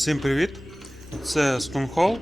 Всім привіт! Це Stonehold,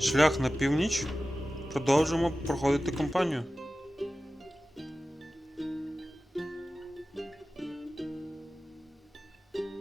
шлях на північ. Продовжимо проходити кампанію.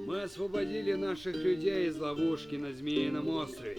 Мы освободили наших людей из ловушки на Змеином острове.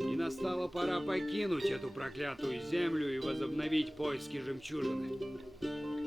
И настала пора покинуть эту проклятую землю и возобновить поиски жемчужины.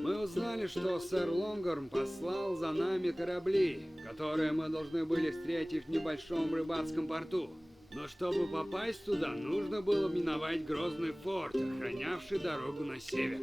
Мы узнали, что сэр Лонгорм послал за нами корабли, которые мы должны были встретить в небольшом рыбацком порту. Но чтобы попасть туда, нужно было миновать грозный форт, охранявший дорогу на север.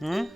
М?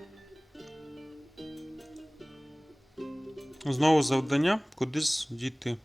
Знову завдання кудись дійти.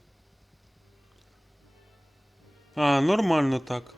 А, нормально так.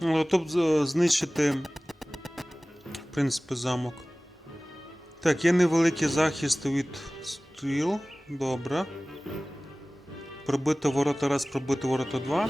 Ну, Тут з- знищити, в принципі, замок. Так, є невеликий захист від стріл. Добре. Пробити ворота раз, пробити ворота два.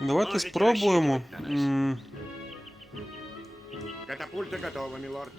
Давайте Можете спробуємо. Катапульта готова, милорд.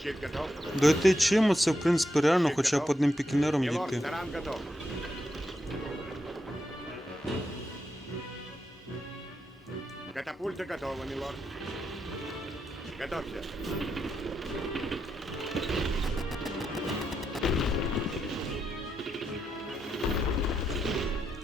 Щит готов. Дойти чим це, в принципі, реально, Щит хоча б готов. одним пікінером Милорд, дійти. таран готов. Катапульта готова, милорд. Готовься.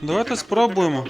Давайте спробуємо.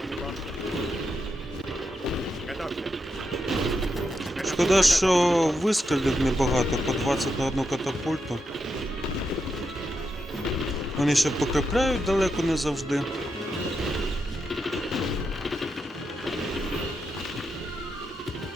Шкода, що вискальдів небагато, по 20 на одну катапульту. Вони ще покрепляють далеко не завжди.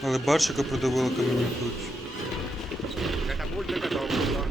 Але ключ. Катапульта готова, милорд.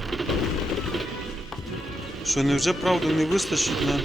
Що невже правда не вистачить на.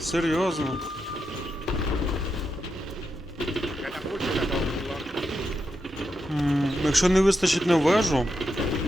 Серйозно. Милорд. М, Якщо не вистачить на вежу,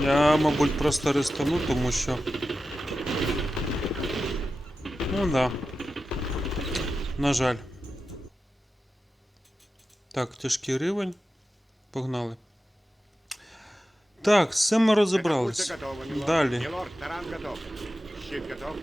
я, мабуть, просто рестану, тому що. Ну да. На жаль. Так, тяжкий рівень. Погнали. Так, з цим ми розібрались. Далі. Милорд, таран готов. Щит готов.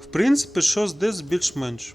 В принципі, щось десь більш-менш.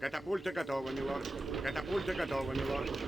Катапульта готова, милорд. Катапульта готова, милорд.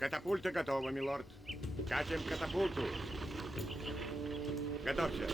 Катапульта готова, милорд. Катим катапульту. Готовься.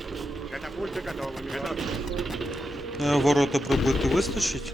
Катапульта готова, милорд. Е, Ворота пробити вистачить.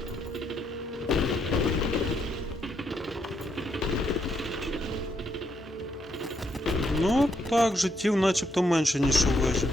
Ну, так, життів начебто менше, ніж у вежі.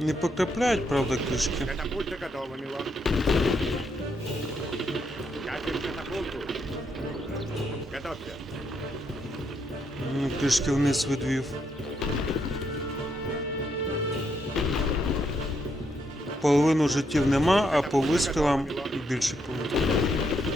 Не покрепляють, правда, кишки. Катапульта готова, милорд. Готовься. Ну, Трішки вниз відвів. Половину життів нема, а по вистрілам більше половини.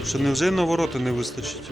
Що невже на ворота не вистачить?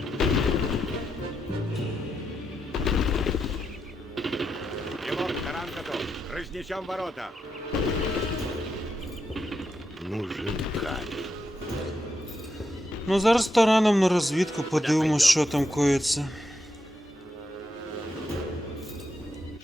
Милорд, таран готов. Разнесем ворота. нужен камень. Ну зараз тараном на розвідку подивимось, що там коїться.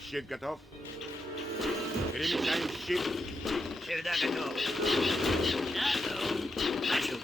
Щит готов. Перемещаем щит. Всегда готов. Начал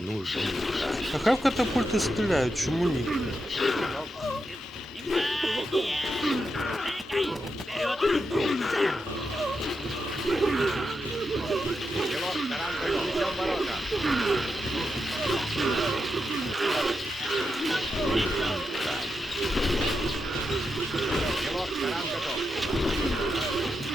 Нужен камень. А хай в катапульти стріляють, чому ні?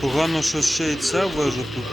Погано, що ще й ця вежа тут.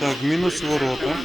Так, мінус ворота.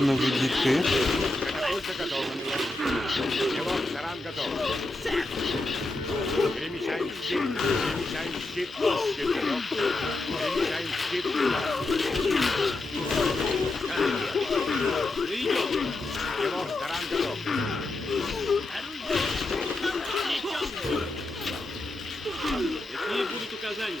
Какие будут указания?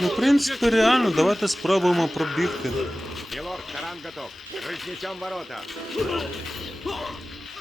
Ну, в принципі, реально, давайте спробуємо пробігти. Милорд, таран готов. Разнесем ворота.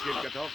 Щит готов.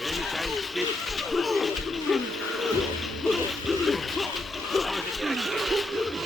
Перемещаем щит. Они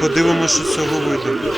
Подивимося, що з цього вийде.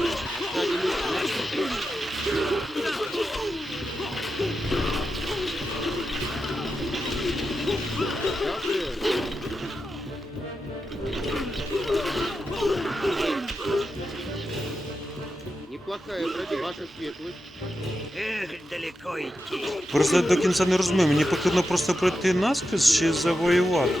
Просто я до кінця не розумію, мені потрібно просто пройти наскрізь чи завоювати.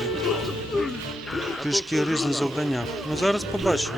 Трішки різні завдання. Ну зараз побачимо.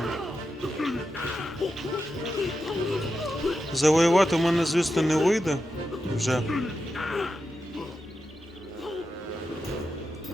Завоювати у мене, звісно, не вийде вже.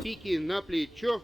Пики на плечо.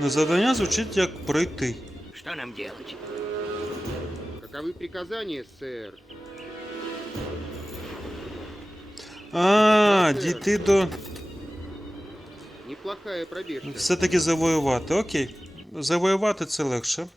Ну, завдання звучить як пройти. Что нам делать? Каковы приказания, сэр? А, дійти до. Неплохая пробежка. Все-таки завоювати. Окей. Завоювати це легше.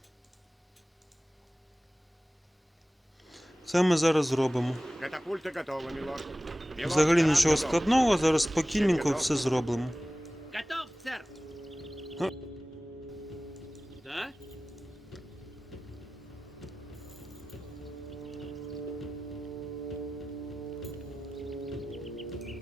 Це ми зараз зробимо. Катапульта готова, милорд. Милорд, Взагалі таран нічого готов. складного, зараз спокійненько все зробимо. Готов, сэр.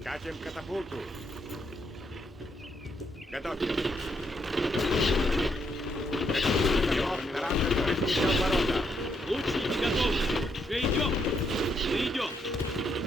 Катим катапульту. Готов. Милорд, таран готов. Разнесем ворота. Лучники готовы. Уже идем. Мы идем.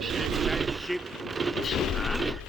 Перемещаем щит. Мы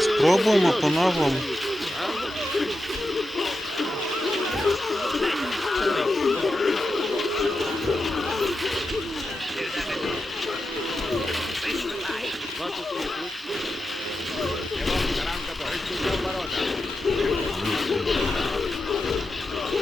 Спробуємо по наглому.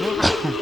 Рамка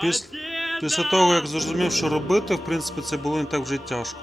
Піс... Після того, як зрозумів, що робити, в принципі, це було не так вже тяжко.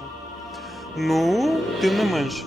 Ну, тим не менше.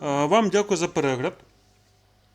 Вам дякую за перегляд.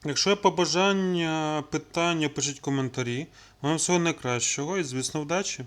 Якщо є побажання, питання, пишіть коментарі. Вам всього найкращого і, звісно, вдачі!